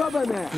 ёбаная!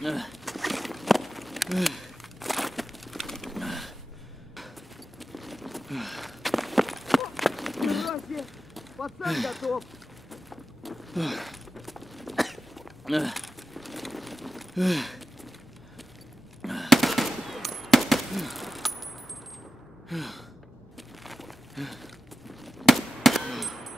Здравствуйте! Пацан готов!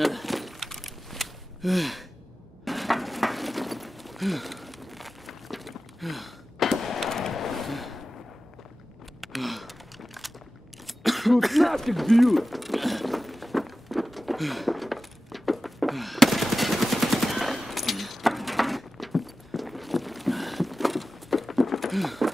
partner. Fantastic view! Ugh.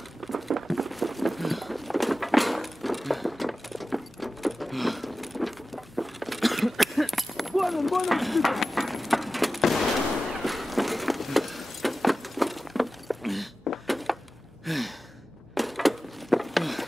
bueno, bueno,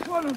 bueno.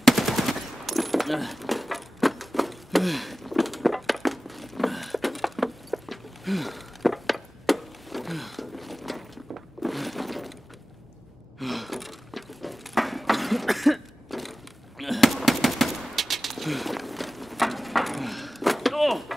Oh!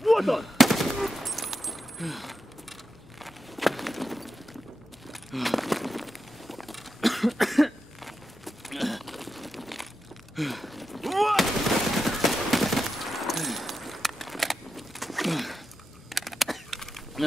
Вот он! Ugh.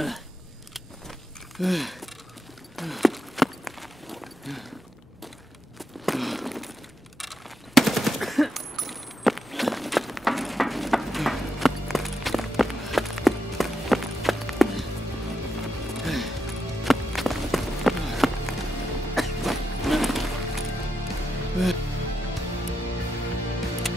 うん。